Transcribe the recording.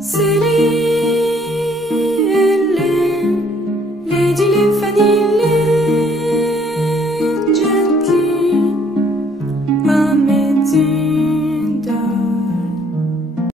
Silly